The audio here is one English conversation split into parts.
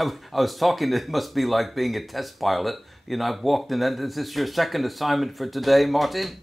I, I was talking, it must be like being a test pilot. You know, I've walked in, and this is this your second assignment for today, Martin?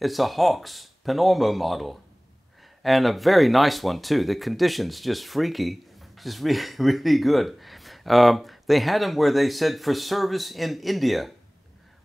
It's a Hawkes Panormo model. And a very nice one too. The condition's just freaky, just really, really good. Um, they had them where they said for service in India.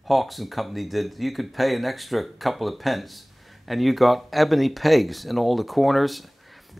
Hawkes and Company did. You could pay an extra couple of pence, and you got ebony pegs in all the corners,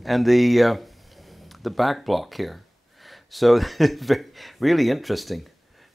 and the uh, the back block here. So really interesting.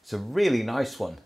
It's a really nice one.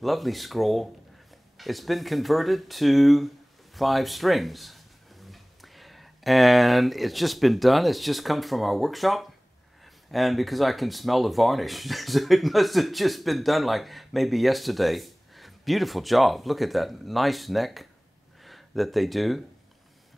Lovely scroll. It's been converted to five strings. And it's just been done. It's just come from our workshop. And because I can smell the varnish, so it must have just been done like maybe yesterday. Beautiful job. Look at that nice neck that they do.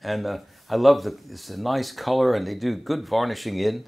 And uh, I love the, it's a nice color and they do good varnishing in.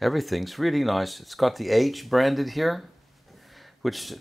Everything's really nice. It's got the H branded here, which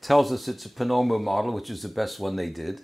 tells us it's a Panormo model, which is the best one they did.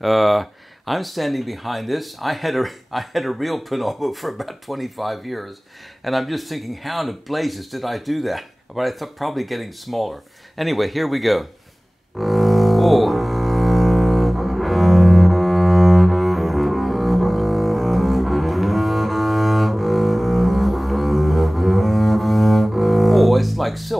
Uh, I'm standing behind this. I had a I had a real Panormo for about 25 years, and I'm just thinking, how in the blazes did I do that? But I thought probably getting smaller. Anyway, here we go.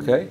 Okay.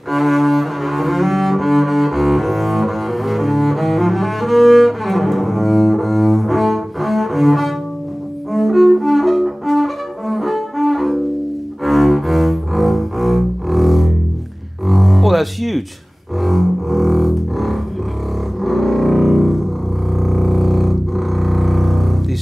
Oh, that's huge.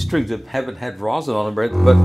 Strings haven't had rosin on them? But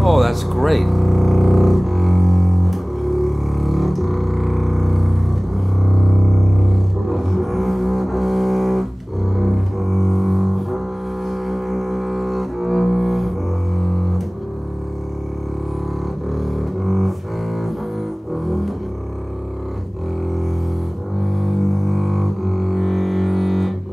oh, that's great.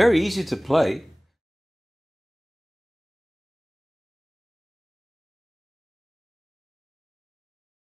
Very easy to play.